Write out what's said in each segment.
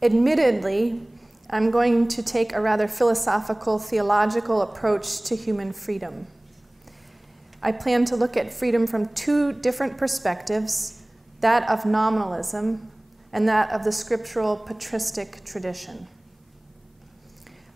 Admittedly, I'm going to take a rather philosophical, theological approach to human freedom. I plan to look at freedom from two different perspectives that of nominalism and that of the scriptural patristic tradition.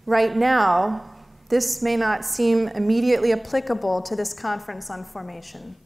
Right now, this may not seem immediately applicable to this conference on formation.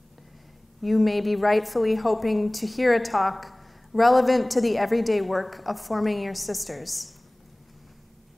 You may be rightfully hoping to hear a talk relevant to the everyday work of forming your sisters.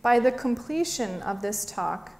By the completion of this talk,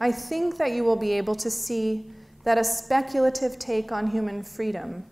I think that you will be able to see that a speculative take on human freedom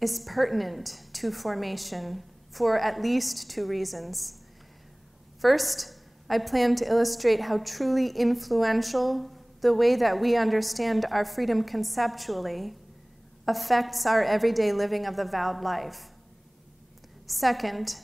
is pertinent to formation for at least two reasons. First, I plan to illustrate how truly influential the way that we understand our freedom conceptually affects our everyday living of the vowed life. Second,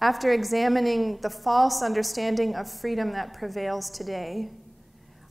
after examining the false understanding of freedom that prevails today,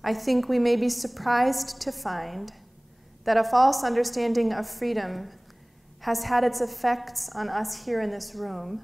I think we may be surprised to find that a false understanding of freedom has had its effects on us here in this room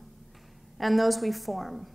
and those we form.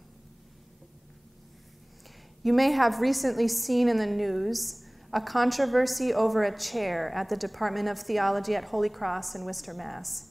You may have recently seen in the news a controversy over a chair at the Department of Theology at Holy Cross in Worcester, Mass.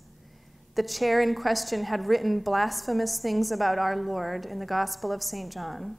The chair in question had written blasphemous things about our Lord in the Gospel of St. John.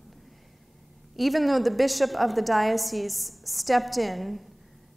Even though the bishop of the diocese stepped in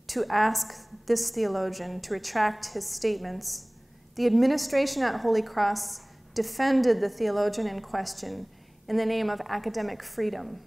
to ask this theologian to retract his statements, the administration at Holy Cross defended the theologian in question in the name of academic freedom.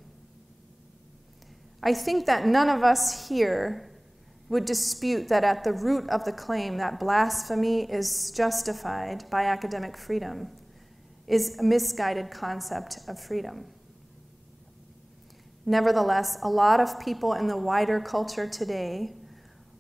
I think that none of us here would dispute that at the root of the claim that blasphemy is justified by academic freedom is a misguided concept of freedom. Nevertheless, a lot of people in the wider culture today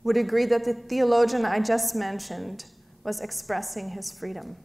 would agree that the theologian I just mentioned was expressing his freedom.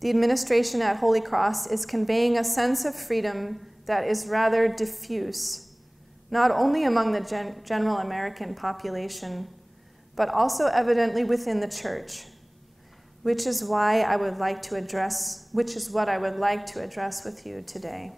The administration at Holy Cross is conveying a sense of freedom that is rather diffuse, not only among the gen general American population, but also evidently within the church, which is why I would like to address, which is what I would like to address with you today.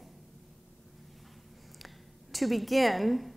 To begin,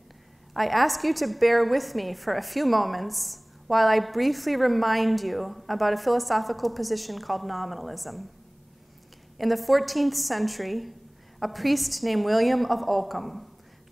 I ask you to bear with me for a few moments while I briefly remind you about a philosophical position called nominalism. In the 14th century, a priest named William of Ockham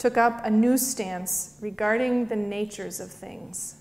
took up a new stance regarding the natures of things.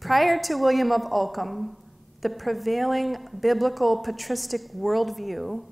Prior to William of Ockham, the prevailing biblical patristic worldview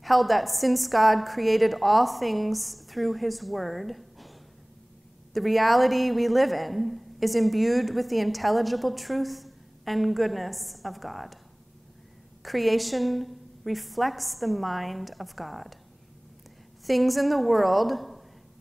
held that since God created all things through his word, the reality we live in is imbued with the intelligible truth and goodness of God. Creation reflects the mind of God. Things in the world,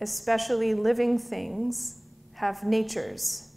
especially living things, have natures,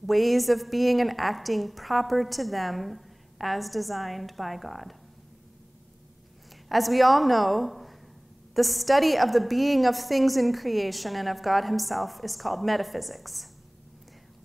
ways of being and acting proper to them as designed by God. As we all know, the study of the being of things in creation and of God Himself is called metaphysics.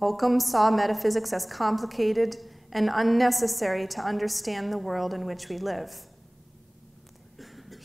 Ockham saw metaphysics as complicated and unnecessary to understand the world in which we live.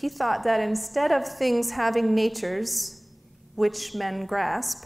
He thought that instead of things having natures which men grasp,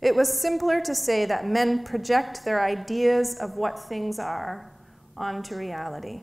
it was simpler to say that men project their ideas of what things are onto reality.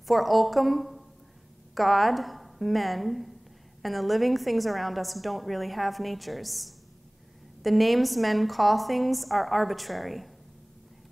For Ockham, God, men, and the living things around us don't really have natures. The names men call things are arbitrary,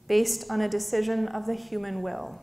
based on a decision of the human will.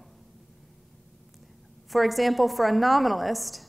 For example, for a nominalist,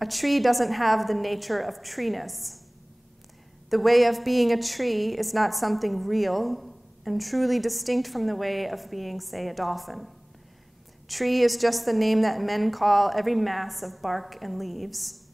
a tree doesn't have the nature of treeness. The way of being a tree is not something real and truly distinct from the way of being, say, a dolphin. Tree is just the name that men call every mass of bark and leaves.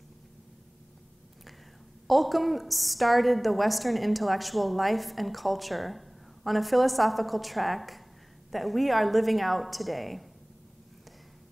Ockham started the Western intellectual life and culture on a philosophical track that we are living out today.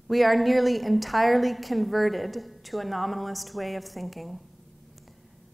We are nearly entirely converted to a nominalist way of thinking.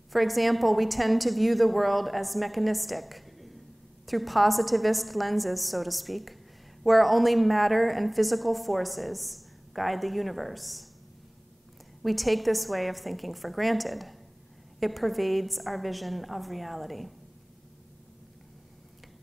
For example, we tend to view the world as mechanistic, through positivist lenses, so to speak, where only matter and physical forces, guide the universe. We take this way of thinking for granted. It pervades our vision of reality.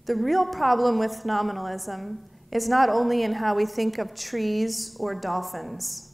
The real problem with nominalism is not only in how we think of trees or dolphins.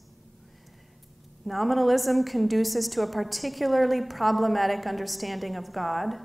Nominalism conduces to a particularly problematic understanding of God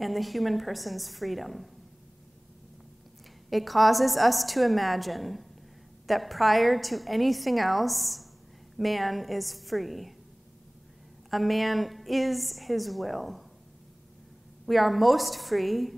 and the human person's freedom. It causes us to imagine that prior to anything else, man is free. A man is his will. We are most free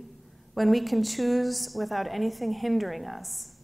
when we can choose without anything hindering us.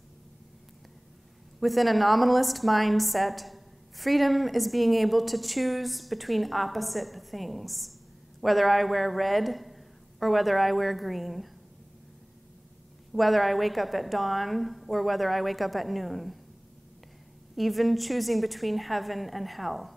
Within a nominalist mindset, freedom is being able to choose between opposite things, whether I wear red or whether I wear green, whether I wake up at dawn or whether I wake up at noon, even choosing between heaven and hell.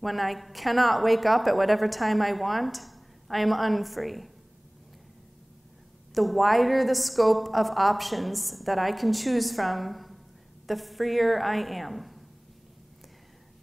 When I cannot wake up at whatever time I want, I am unfree. The wider the scope of options that I can choose from, the freer I am.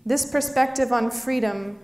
This perspective on freedom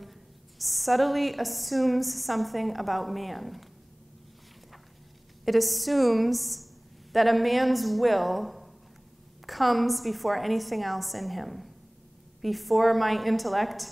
subtly assumes something about man. It assumes that a man's will comes before anything else in him, before my intellect,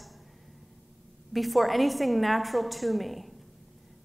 before anything natural to me,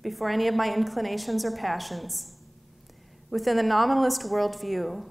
before any of my inclinations or passions. Within the nominalist worldview,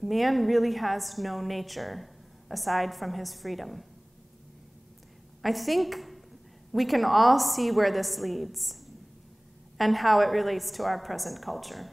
man really has no nature aside from his freedom. I think we can all see where this leads and how it relates to our present culture.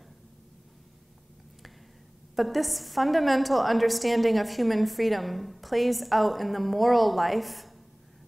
But this fundamental understanding of human freedom plays out in the moral life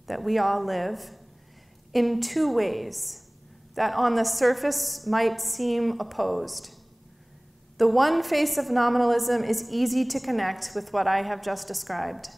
that we all live in two ways that on the surface might seem opposed. The one face of nominalism is easy to connect with what I have just described.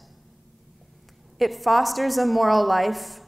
It fosters a moral life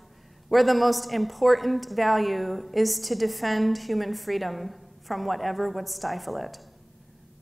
where the most important value is to defend human freedom from whatever would stifle it.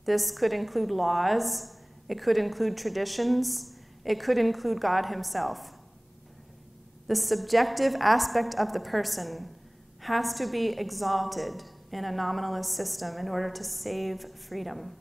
This could include laws, it could include traditions, it could include God Himself. The subjective aspect of the person has to be exalted in a nominalist system in order to save freedom.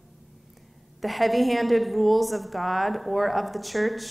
The heavy handed rules of God or of the church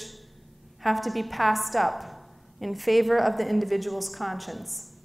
have to be passed up in favor of the individual's conscience.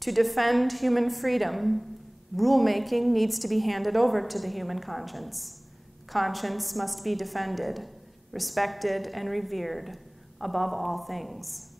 To defend human freedom, rulemaking needs to be handed over to the human conscience. Conscience must be defended, respected, and revered above all things.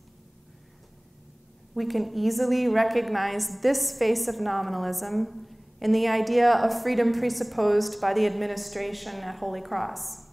We can easily recognize this face of nominalism in the idea of freedom presupposed by the administration at Holy Cross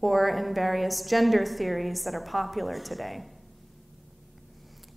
or in various gender theories that are popular today.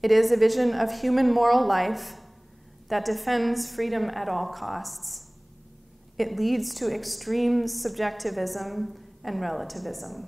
It is a vision of human moral life that defends freedom at all costs. It leads to extreme subjectivism and relativism.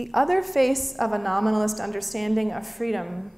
The other face of a nominalist understanding of freedom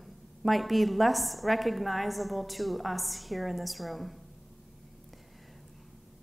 might be less recognizable to us here in this room.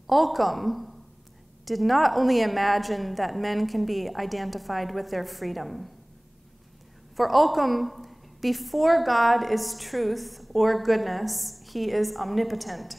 Occam did not only imagine that men can be identified with their freedom. For Occam, before God is truth or goodness, he is omnipotent.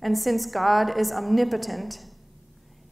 And since God is omnipotent,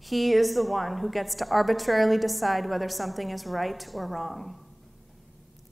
he is the one who gets to arbitrarily decide whether something is right or wrong.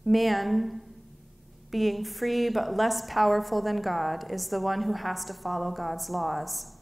Man, being free but less powerful than God, is the one who has to follow God's laws.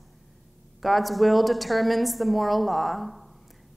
God's will determines the moral law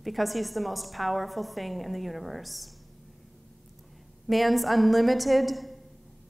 because he's the most powerful thing in the universe. Man's unlimited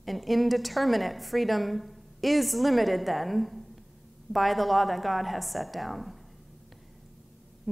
and indeterminate freedom is limited then by the law that God has set down,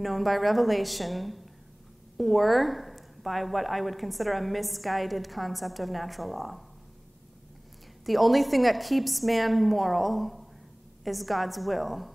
known by revelation or by what I would consider a misguided concept of natural law. The only thing that keeps man moral is God's will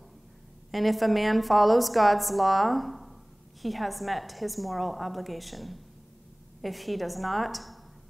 and if a man follows God's law, he has met his moral obligation. If he does not,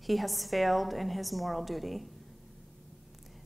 he has failed in his moral duty.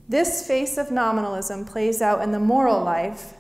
This face of nominalism plays out in the moral life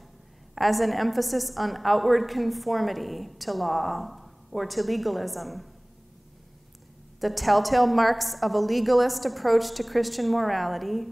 as an emphasis on outward conformity to law or to legalism. The telltale marks of a legalist approach to Christian morality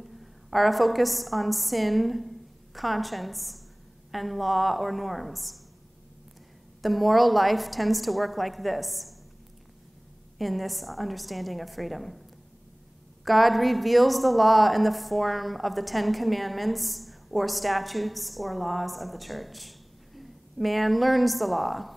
are a focus on sin, conscience, and law or norms. The moral life tends to work like this in this understanding of freedom. God reveals the law in the form of the Ten Commandments or statutes or laws of the church. Man learns the law,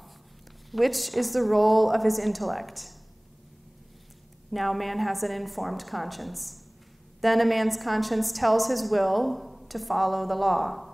which is the role of his intellect. Now man has an informed conscience. Then a man's conscience tells his will to follow the law.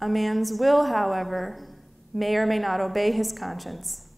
A man's will, however, may or may not obey his conscience.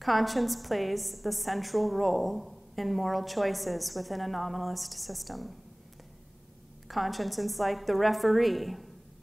Conscience plays the central role in moral choices within a nominalist system. Conscience is like the referee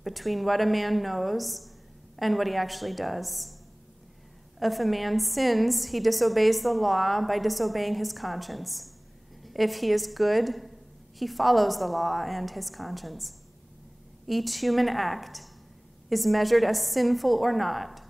between what a man knows and what he actually does. If a man sins, he disobeys the law by disobeying his conscience. If he is good, he follows the law and his conscience. Each human act is measured as sinful or not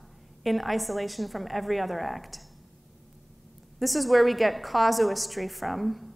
in isolation from every other act. This is where we get casuistry from,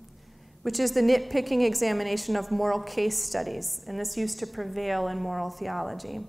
which is the nitpicking examination of moral case studies, and this used to prevail in moral theology.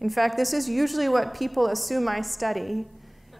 In fact, this is usually what people assume I study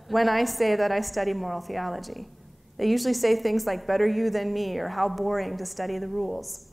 when I say that I study moral theology. They usually say things like, better you than me, or how boring to study the rules.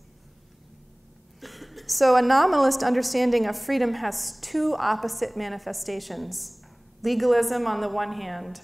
So, a nominalist understanding of freedom has two opposite manifestations legalism on the one hand,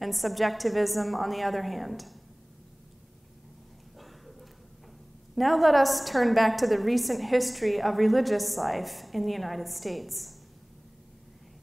and subjectivism on the other hand. Now, let us turn back to the recent history of religious life in the United States.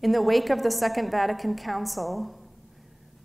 In the wake of the Second Vatican Council,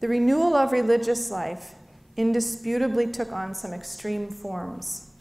the renewal of religious life indisputably took on some extreme forms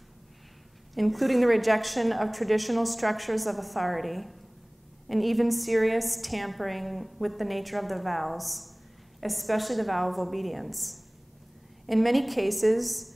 including the rejection of traditional structures of authority, and even serious tampering with the nature of the vows, especially the vow of obedience. In many cases,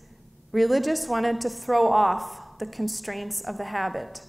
religious wanted to throw off the constraints of the habit,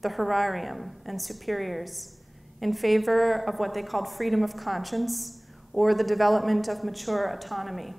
the horarium, and superiors in favor of what they called freedom of conscience or the development of mature autonomy.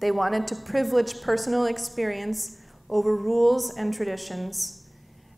They wanted to privilege personal experience over rules and traditions,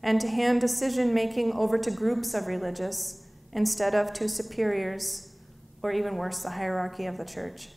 and to hand decision making over to groups of religious instead of to superiors, or even worse, the hierarchy of the church.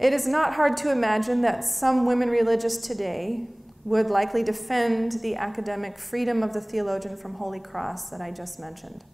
It is not hard to imagine that some women religious today would likely defend the academic freedom of the theologian from Holy Cross that I just mentioned.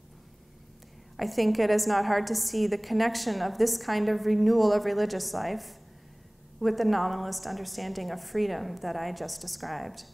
I think it is not hard to see the connection of this kind of renewal of religious life with the nominalist understanding of freedom that I just described.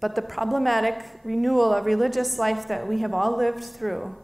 But the problematic renewal of religious life that we have all lived through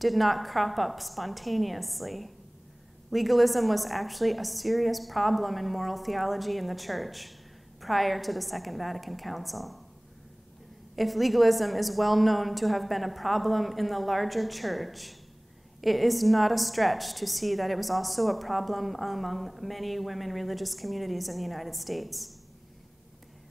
did not crop up spontaneously. Legalism was actually a serious problem in moral theology in the church prior to the Second Vatican Council. If legalism is well known to have been a problem in the larger church, it is not a stretch to see that it was also a problem among many women religious communities in the United States.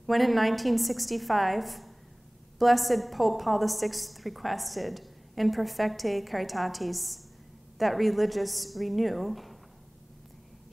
When in 1965, Blessed Pope Paul VI requested in Perfectae Caritatis that religious renew,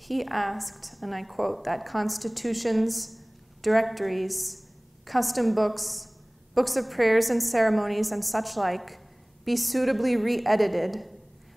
he asked, and I quote, that constitutions, directories, custom books, books of prayers and ceremonies, and such like be suitably re edited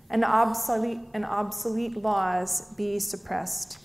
and obsolete, and obsolete laws be suppressed.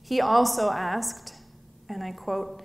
He also asked, and I quote,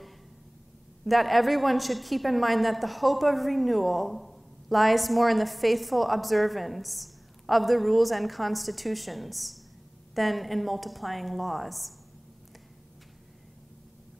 that everyone should keep in mind that the hope of renewal lies more in the faithful observance of the rules and constitutions than in multiplying laws.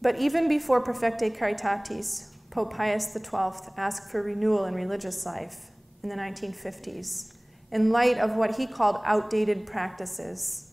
But even before Perfectae Caritatis, Pope Pius XII asked for renewal in religious life in the 1950s in light of what he called outdated practices,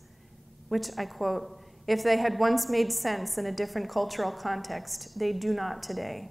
which I quote, if they had once made sense in a different cultural context, they do not today.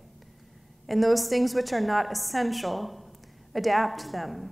And those things which are not essential, adapt them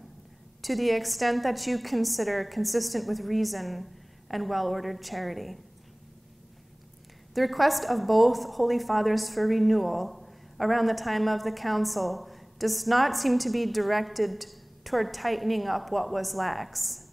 to the extent that you consider consistent with reason and well ordered charity. The request of both Holy Fathers for renewal around the time of the Council does not seem to be directed toward tightening up what was lax,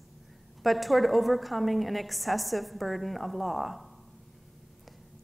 but toward overcoming an excessive burden of law.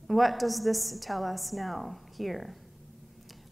What does this tell us now, here?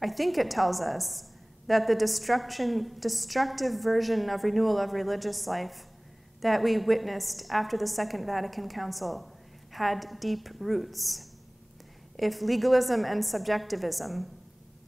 I think it tells us that the destruction, destructive version of renewal of religious life that we witnessed after the Second Vatican Council had deep roots. If legalism and subjectivism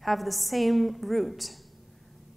have the same root,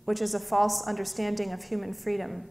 which is a false understanding of human freedom,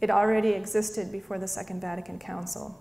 it already existed before the Second Vatican Council.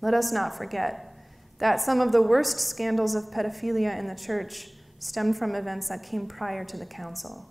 Let us not forget that some of the worst scandals of pedophilia in the church stemmed from events that came prior to the council.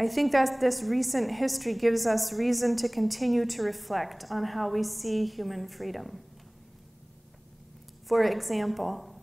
I think that this recent history gives us reason to continue to reflect on how we see human freedom. For example,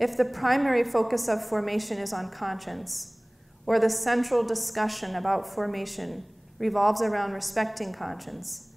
if the primary focus of formation is on conscience, or the central discussion about formation revolves around respecting conscience,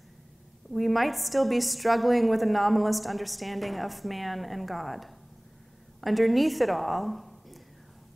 we might still be struggling with a nominalist understanding of man and God. Underneath it all,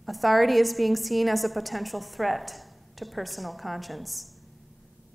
authority is being seen as a potential threat to personal conscience.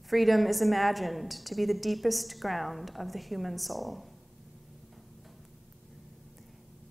Freedom is imagined to be the deepest ground of the human soul.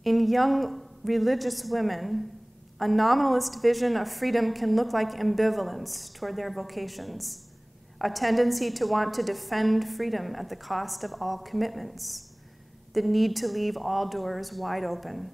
In young religious women, a nominalist vision of freedom can look like ambivalence toward their vocations, a tendency to want to defend freedom at the cost of all commitments, the need to leave all doors wide open.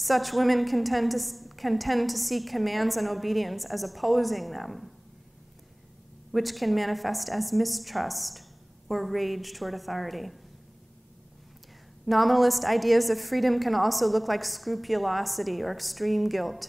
Such women can tend to can tend to see commands and obedience as opposing them, which can manifest as mistrust or rage toward authority. Nominalist ideas of freedom can also look like scrupulosity or extreme guilt.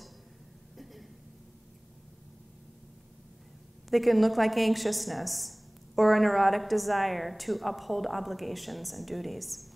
They can look like anxiousness or a neurotic desire to uphold obligations and duties.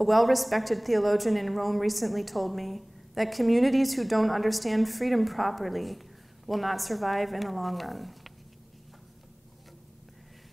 A well respected theologian in Rome recently told me that communities who don't understand freedom properly will not survive in the long run.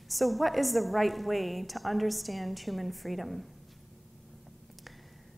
So, what is the right way to understand human freedom?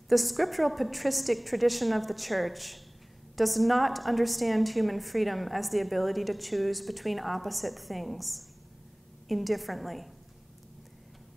The scriptural patristic tradition of the church does not understand human freedom as the ability to choose between opposite things indifferently.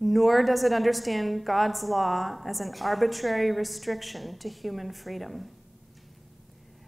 Nor does it understand God's law as an arbitrary restriction to human freedom.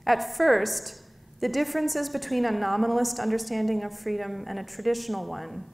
At first, the differences between a nominalist understanding of freedom and a traditional one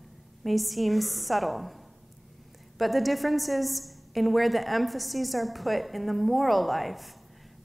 may seem subtle, but the differences in where the emphases are put in the moral life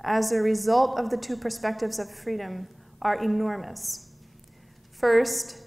as a result of the two perspectives of freedom are enormous. First,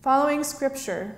following Scripture,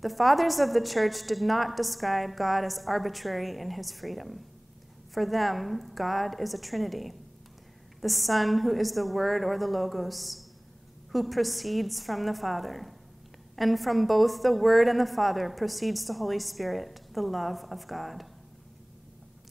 the fathers of the church did not describe God as arbitrary in his freedom. For them, God is a trinity the Son, who is the Word or the Logos, who proceeds from the Father. And from both the Word and the Father proceeds the Holy Spirit, the love of God.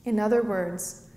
In other words,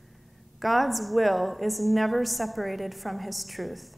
God's will is never separated from his truth.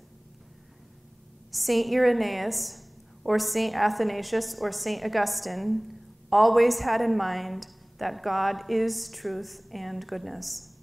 St. Irenaeus, or St. Athanasius, or St. Augustine always had in mind that God is truth and goodness.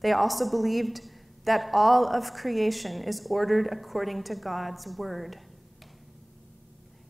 They also believed that all of creation is ordered according to God's word.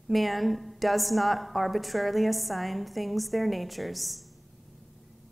Man does not arbitrarily assign things their natures.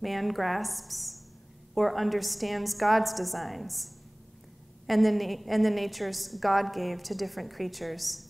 Man grasps or understands God's designs and the, na- and the natures God gave to different creatures.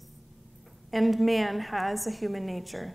And man has a human nature.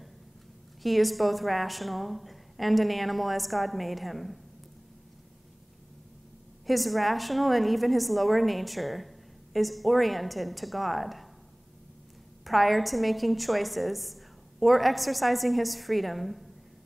He is both rational and an animal as God made him. His rational and even his lower nature is oriented to God. Prior to making choices or exercising his freedom,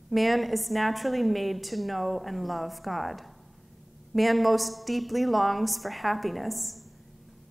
man is naturally made to know and love God. Man most deeply longs for happiness,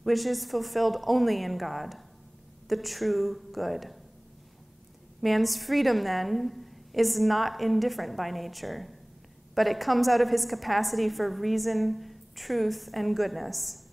which is fulfilled only in God, the true good. Man's freedom, then, is not indifferent by nature, but it comes out of his capacity for reason truth, and goodness.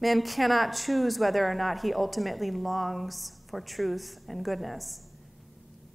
Man cannot choose whether or not he ultimately longs for truth and goodness.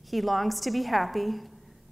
He longs to be happy,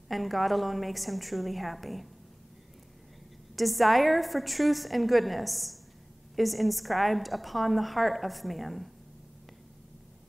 and God alone makes him truly happy. desire for truth and goodness is inscribed upon the heart of man.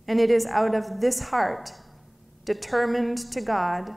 And it is out of this heart, determined to God,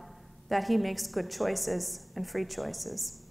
that he makes good choices and free choices.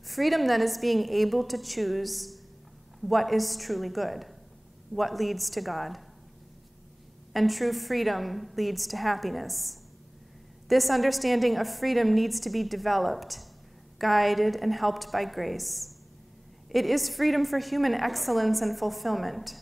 Freedom then is being able to choose what is truly good, what leads to God. And true freedom leads to happiness. This understanding of freedom needs to be developed, guided, and helped by grace. It is freedom for human excellence and fulfillment,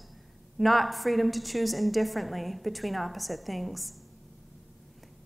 not freedom to choose indifferently between opposite things.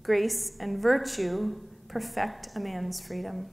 Grace and virtue perfect a man's freedom.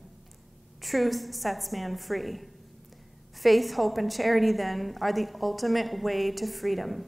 Truth sets man free. Faith, hope, and charity, then, are the ultimate way to freedom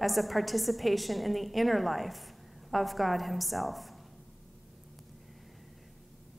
as a participation in the inner life of God Himself.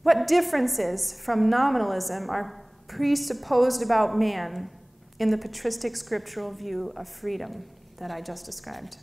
What differences from nominalism are presupposed about man in the patristic scriptural view of freedom that I just described?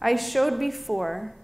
I showed before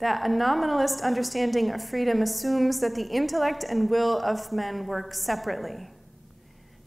that a nominalist understanding of freedom assumes that the intellect and will of men work separately.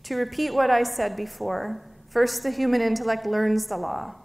To repeat what I said before, first the human intellect learns the law,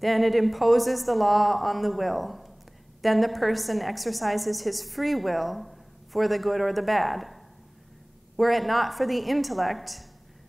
then it imposes the law on the will, then the person exercises his free will for the good or the bad. Were it not for the intellect,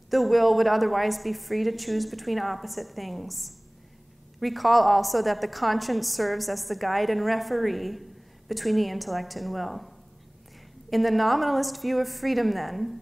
the will would otherwise be free to choose between opposite things. Recall also that the conscience serves as the guide and referee between the intellect and will. In the nominalist view of freedom, then,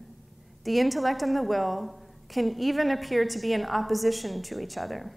the intellect and the will can even appear to be in opposition to each other.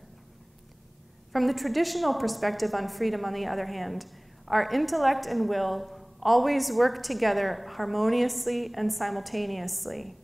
From the traditional perspective on freedom, on the other hand, our intellect and will always work together harmoniously and simultaneously.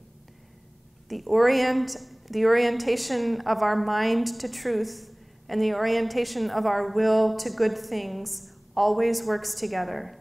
The, orient, the orientation of our mind to truth and the orientation of our will to good things always works together.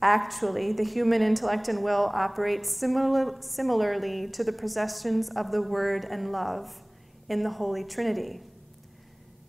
Actually, the human intellect and will operate similar, similarly to the processions of the Word and love in the Holy Trinity.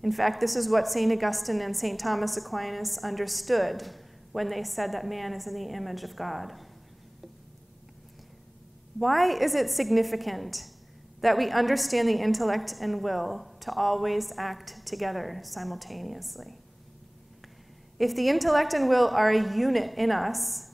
In fact, this is what St. Augustine and St. Thomas Aquinas understood when they said that man is in the image of God. Why is it significant that we understand the intellect and will to always act together simultaneously. If the intellect and will are a unit in us,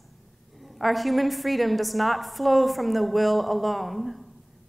our human freedom does not flow from the will alone,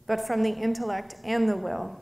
but from the intellect and the will.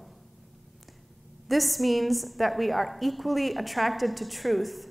This means that we are equally attracted to truth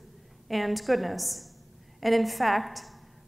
and goodness, and in fact,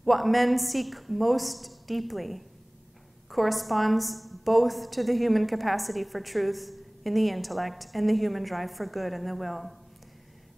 what men seek most deeply corresponds both to the human capacity for truth in the intellect and the human drive for good in the will.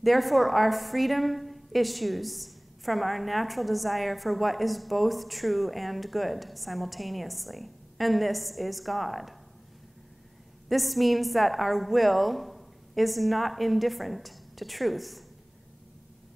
Therefore, our freedom issues from our natural desire for what is both true and good simultaneously, and this is God. This means that our will is not indifferent to truth,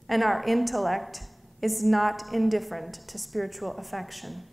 and our intellect is not indifferent to spiritual affection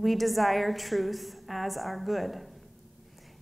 we desire truth as our good.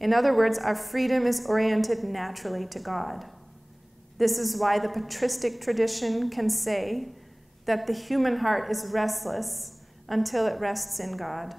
In other words, our freedom is oriented naturally to God. This is why the patristic tradition can say that the human heart is restless until it rests in God.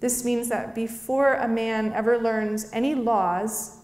This means that before a man ever learns any laws,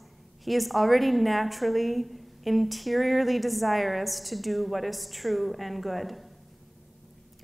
he is already naturally, interiorly desirous to do what is true and good.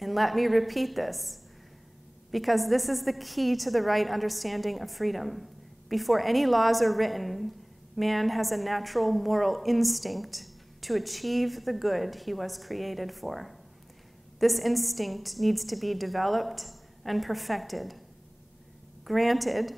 And let me repeat this because this is the key to the right understanding of freedom. Before any laws are written, man has a natural moral instinct to achieve the good he was created for. This instinct needs to be developed and perfected. Granted,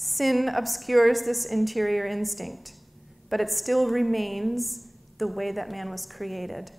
sin obscures this interior instinct, but it still remains the way that man was created.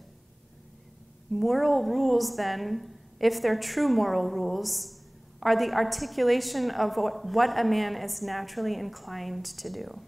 Moral rules, then, if they're true moral rules, are the articulation of what a man is naturally inclined to do.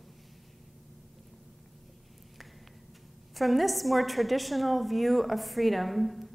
From this more traditional view of freedom,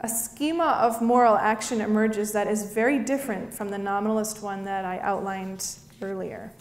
a schema of moral action emerges that is very different from the nominalist one that I outlined earlier.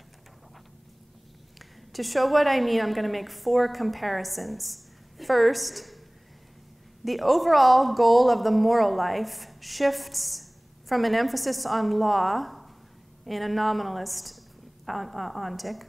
To show what I mean, I'm going to make four comparisons. First, The overall goal of the moral life shifts from an emphasis on law in a nominalist uh, ontic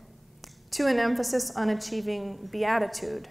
to an emphasis on achieving beatitude.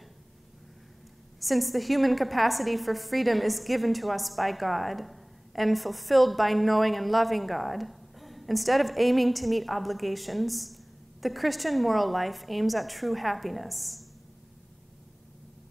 Since the human capacity for freedom is given to us by God and fulfilled by knowing and loving God, instead of aiming to meet obligations, the Christian moral life aims at true happiness.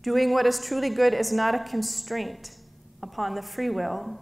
Doing what is truly good is not a constraint upon the free will,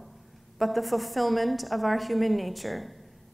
but the fulfillment of our human nature,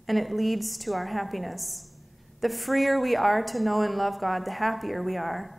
and it leads to our happiness. The freer we are to know and love God, the happier we are.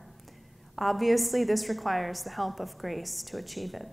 Obviously, this requires the help of grace to achieve it.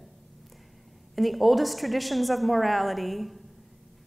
In the oldest traditions of morality,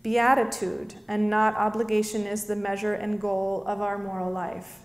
beatitude and not obligation is the measure and goal of our moral life.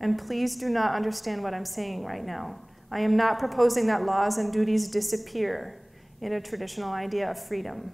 And please do not understand what I'm saying right now. I am not proposing that laws and duties disappear in a traditional idea of freedom,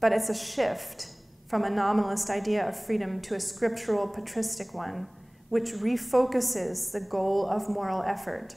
but it's a shift from a nominalist idea of freedom to a scriptural patristic one, which refocuses the goal of moral effort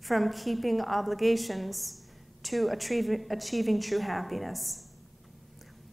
from keeping obligations to achieving, true happiness.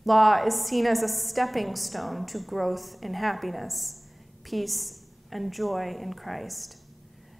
Law is seen as a stepping stone to growth in happiness, peace, and joy in Christ.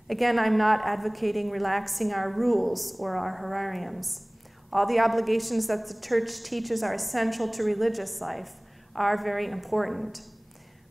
Again, I'm not advocating relaxing our rules or our horariums. All the obligations that the church teaches are essential to religious life are very important,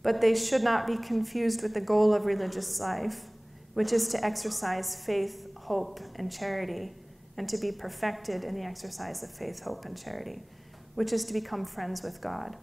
but they should not be confused with the goal of religious life, which is to exercise faith, hope, and charity, and to be perfected in the exercise of faith, hope, and charity, which is to become friends with God.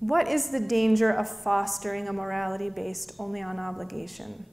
What is the danger of fostering a morality based only on obligation?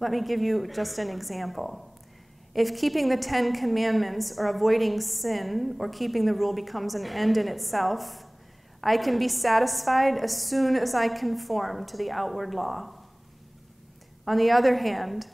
Let me give you just an example. If keeping the Ten Commandments or avoiding sin or keeping the rule becomes an end in itself, I can be satisfied as soon as I conform to the outward law. On the other hand,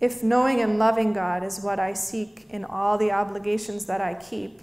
if knowing and loving God is what I seek in all the obligations that I keep,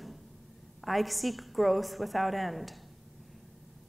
I seek growth without end.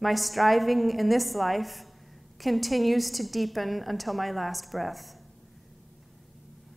My striving in this life continues to deepen until my last breath.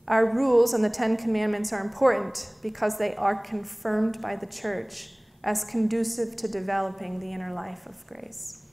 Our rules and the Ten Commandments are important because they are confirmed by the church as conducive to developing the inner life of grace.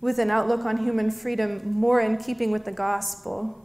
With an outlook on human freedom more in keeping with the gospel,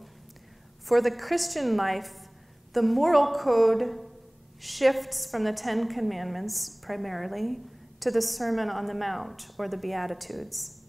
for the Christian life, the moral code shifts from the Ten Commandments primarily to the Sermon on the Mount or the Beatitudes.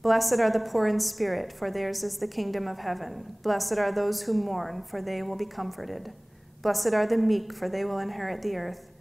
Blessed are the poor in spirit, for theirs is the kingdom of heaven. Blessed are those who mourn, for they will be comforted. Blessed are the meek, for they will inherit the earth.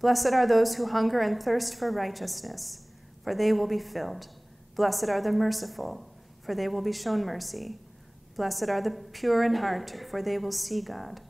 Blessed are those who hunger and thirst for righteousness, for they will be filled. Blessed are the merciful, for they will be shown mercy. Blessed are the pure in heart, for they will see God.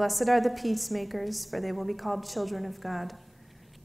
Blessed are the peacemakers, for they will be called children of God.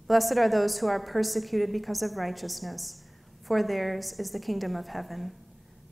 Blessed are those who are persecuted because of righteousness, for theirs is the kingdom of heaven.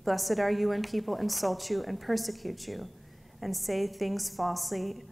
Blessed are you when people insult you and persecute you, and say things falsely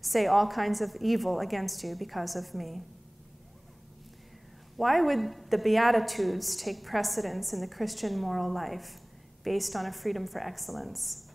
say all kinds of evil against you because of me. Why would the Beatitudes take precedence in the Christian moral life based on a freedom for excellence?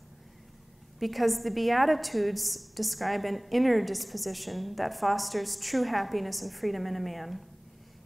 Because the Beatitudes describe an inner disposition that fosters true happiness and freedom in a man.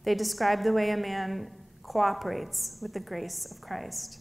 They describe the way a man cooperates with the grace of Christ.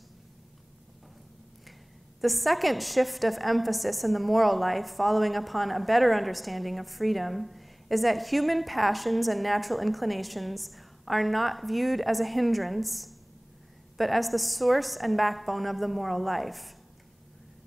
The second shift of emphasis in the moral life, following upon a better understanding of freedom, is that human passions and natural inclinations are not viewed as a hindrance, but as the source and backbone of the moral life.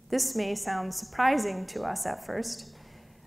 This may sound surprising to us at first.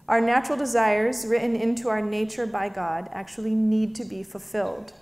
Our natural desires, written into our nature by God, actually need to be fulfilled.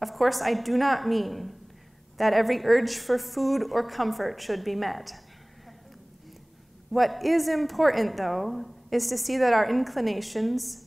Of course, I do not mean that every urge for food or comfort should be met. What is important, though, is to see that our inclinations,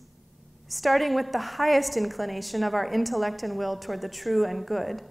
starting with the highest inclination of our intellect and will toward the true and good,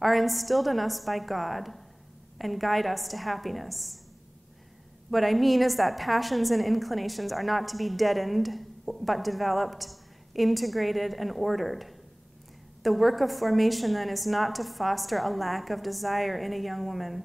are instilled in us by God and guide us to happiness. What I mean is that passions and inclinations are not to be deadened, but developed, integrated, and ordered. The work of formation, then, is not to foster a lack of desire in a young woman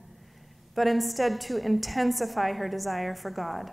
but instead to intensify her desire for God.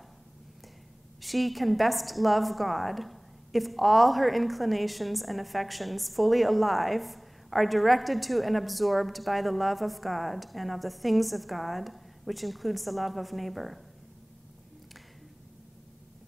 She can best love God if all her inclinations and affections, fully alive, are directed to and absorbed by the love of God and of the things of God, which includes the love of neighbor.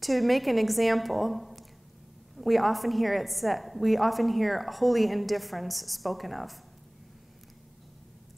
To make an example, we often hear it said, we often hear holy indifference spoken of.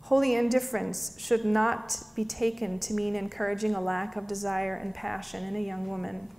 Holy indifference should not be taken to mean encouraging a lack of desire and passion in a young woman.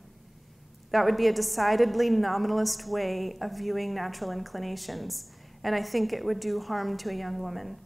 That would be a decidedly nominalist way of viewing natural inclinations, and I think it would do harm to a young woman.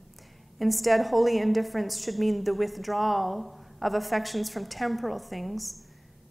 Instead, holy indifference should mean the withdrawal of affections from temporal things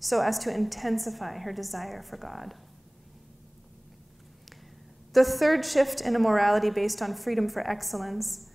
so as to intensify her desire for God. The third shift in a morality based on freedom for excellence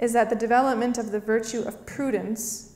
is that the development of the virtue of prudence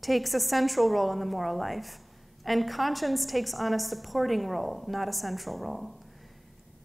takes a central role in the moral life, and conscience takes on a supporting role, not a central role.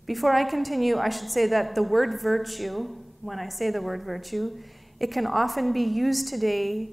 Before I continue, I should say that the word virtue, when I say the word virtue, it can often be used today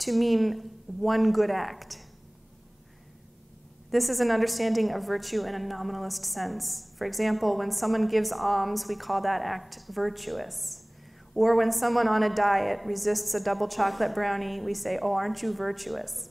to mean one good act. This is an understanding of virtue in a nominalist sense. For example, when someone gives alms, we call that act virtuous. Or when someone on a diet resists a double chocolate brownie, we say, Oh, aren't you virtuous?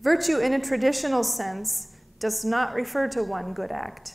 Virtue in a traditional sense does not refer to one good act.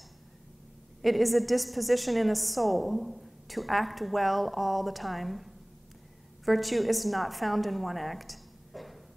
It is a disposition in the soul to act well all the time. Virtue is not found in one act.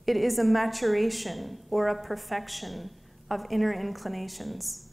It is a maturation or a perfection of inner inclinations.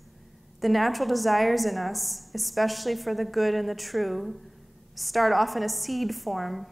The natural desires in us, especially for the good and the true, start off in a seed form.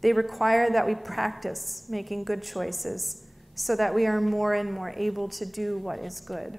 They require that we practice making good choices so that we are more and more able to do what is good.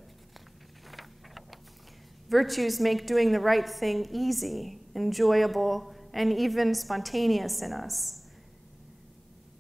Virtues make doing the right thing easy, enjoyable, and even spontaneous in us.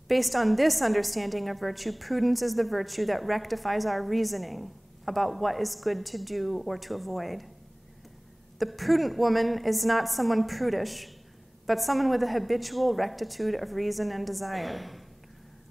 Based on this understanding of virtue, prudence is the virtue that rectifies our reasoning about what is good to do or to avoid. The prudent woman is not someone prudish, but someone with a habitual rectitude of reason and desire.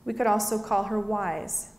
We could also call her wise.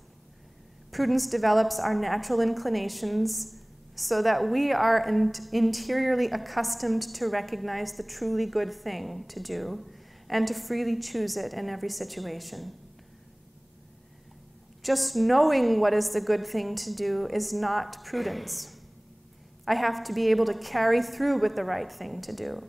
Prudence develops our natural inclinations so that we are interiorly accustomed to recognize the truly good thing to do and to freely choose it in every situation. Just knowing what is the good thing to do is not prudence. I have to be able to carry through with the right thing to do.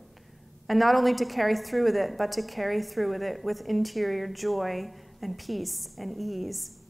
And not only to carry through with it, but to carry through with it with interior joy and peace and ease.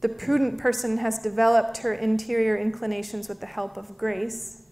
The prudent person has developed her interior inclinations with the help of grace,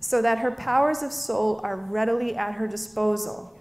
so that her powers of soul are readily at her disposal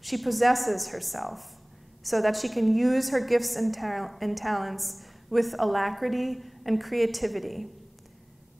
she possesses herself so that she can use her gifts and, ta- and talents with alacrity and creativity.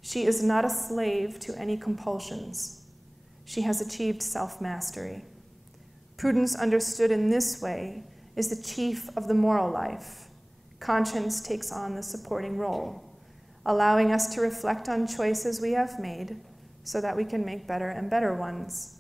She is not a slave to any compulsions. She has achieved self mastery. Prudence, understood in this way, is the chief of the moral life. Conscience takes on the supporting role, allowing us to reflect on choices we have made so that we can make better and better ones.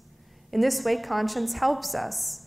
In this way, conscience helps us.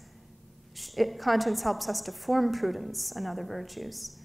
It, conscience helps us to form prudence and other virtues.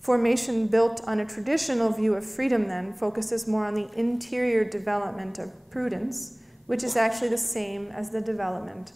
Formation built on a traditional view of freedom, then, focuses more on the interior development of prudence, which is actually the same as the development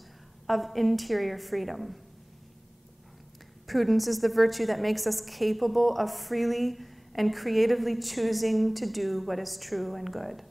of interior freedom. Prudence is the virtue that makes us capable of freely and creatively choosing to do what is true and good.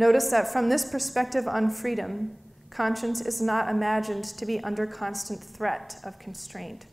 Notice that from this perspective on freedom, conscience is not imagined to be under constant threat of constraint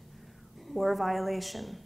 or violation.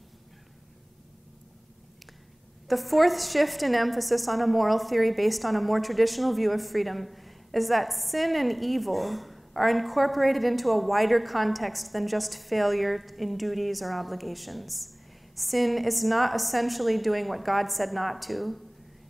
The fourth shift in emphasis on a moral theory based on a more traditional view of freedom is that sin and evil are incorporated into a wider context than just failure in duties or obligations. Sin is not essentially doing what God said not to,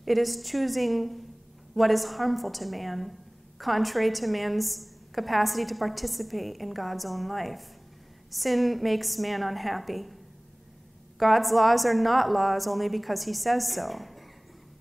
it is choosing what is harmful to man, contrary to man's capacity to participate in God's own life. Sin makes man unhappy. God's laws are not laws only because he says so.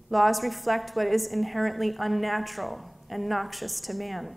Laws reflect what is inherently unnatural and noxious to man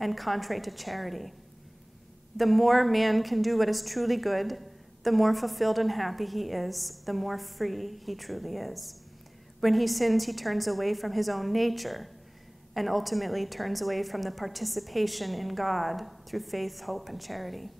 and contrary to charity. The more man can do what is truly good, the more fulfilled and happy he is, the more free he truly is. When he sins, he turns away from his own nature and ultimately turns away from the participation in God through faith, hope, and charity.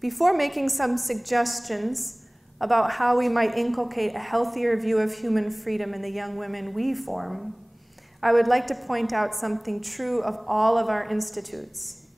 Before making some suggestions about how we might inculcate a healthier view of human freedom in the young women we form, I would like to point out something true of all of our institutes.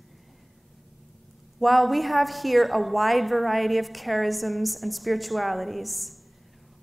While we have here a wide variety of charisms and spiritualities,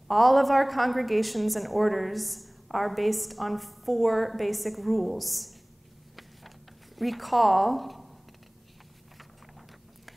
all of our congregations and orders are based on four basic rules. Recall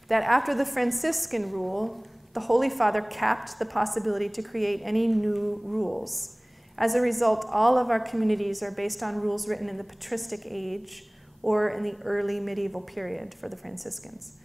that after the Franciscan rule, the Holy Father capped the possibility to create any new rules. As a result, all of our communities are based on rules written in the patristic age or in the early medieval period for the Franciscans.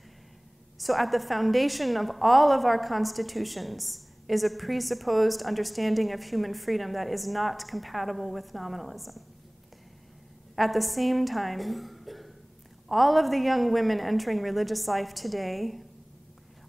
So, at the foundation of all of our constitutions is a presupposed understanding of human freedom that is not compatible with nominalism. At the same time, all of the young women entering religious life today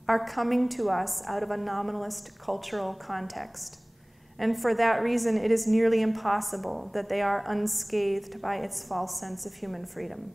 are coming to us out of a nominalist cultural context. And for that reason, it is nearly impossible that they are unscathed by its false sense of human freedom.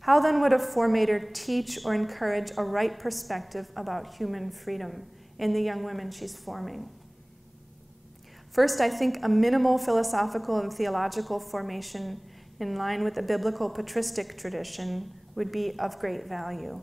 How then would a formator teach or encourage a right perspective about human freedom in the young women she's forming? First, I think a minimal philosophical and theological formation in line with the biblical patristic tradition would be of great value.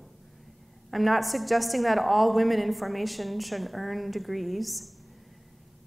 I'm not suggesting that all women in formation should earn degrees.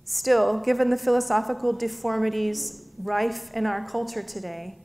Still, given the philosophical deformities rife in our culture today,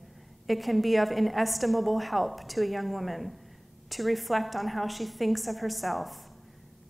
it can be of inestimable help to a young woman to reflect on how she thinks of herself,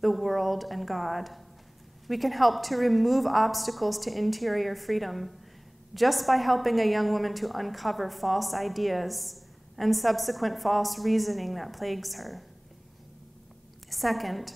the world, and God. We can help to remove obstacles to interior freedom just by helping a young woman to uncover false ideas and subsequent false reasoning that plagues her. Second,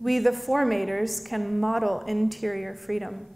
we, the formators, can model interior freedom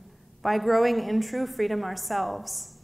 by growing in true freedom ourselves.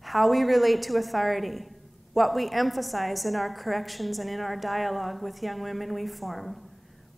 How we relate to authority, what we emphasize in our corrections and in our dialogue with young women we form,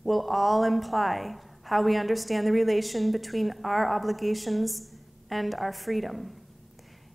will all imply how we understand the relation between our obligations and our freedom.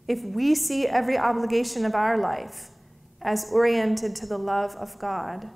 If we see every obligation of our life as oriented to the love of God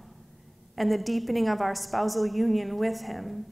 and the deepening of our spousal union with Him,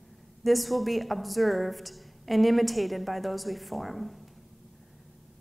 this will be observed and imitated by those we form.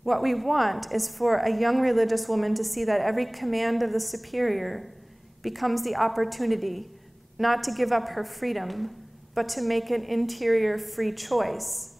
What we want is for a young religious woman to see that every command of the superior becomes the opportunity not to give up her freedom, but to make an interior free choice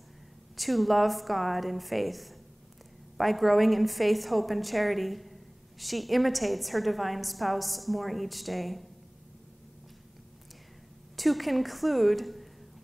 to love God in faith. By growing in faith, hope, and charity, she imitates her divine spouse more each day. To conclude,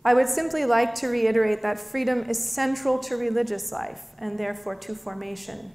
I would simply like to reiterate that freedom is central to religious life and therefore to formation.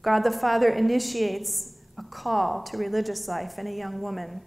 God the Father initiates a call to religious life in a young woman,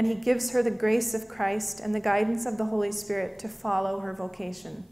and he gives her the grace of Christ and the guidance of the Holy Spirit to follow her vocation.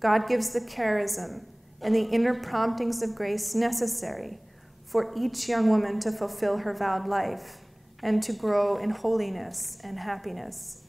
God gives the charism and the inner promptings of grace necessary for each young woman to fulfill her vowed life and to grow in holiness and happiness.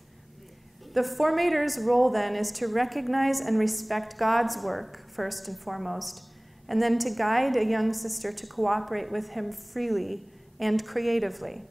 The formator's role then is to recognize and respect God's work, first and foremost, and then to guide a young sister to cooperate with him freely and creatively.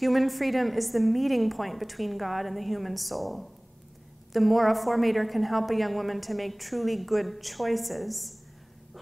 Human freedom is the meeting point between God and the human soul the more a formator can help a young woman to make truly good choices,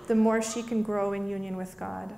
the more she can grow in union with God.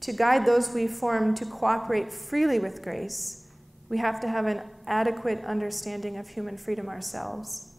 To guide those we form to cooperate freely with grace, we have to have an adequate understanding of human freedom ourselves.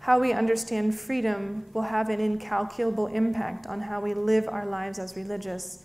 How we understand freedom will have an incalculable impact on how we live our lives as religious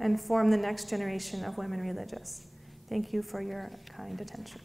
and form the next generation of women religious. Thank you for your kind attention.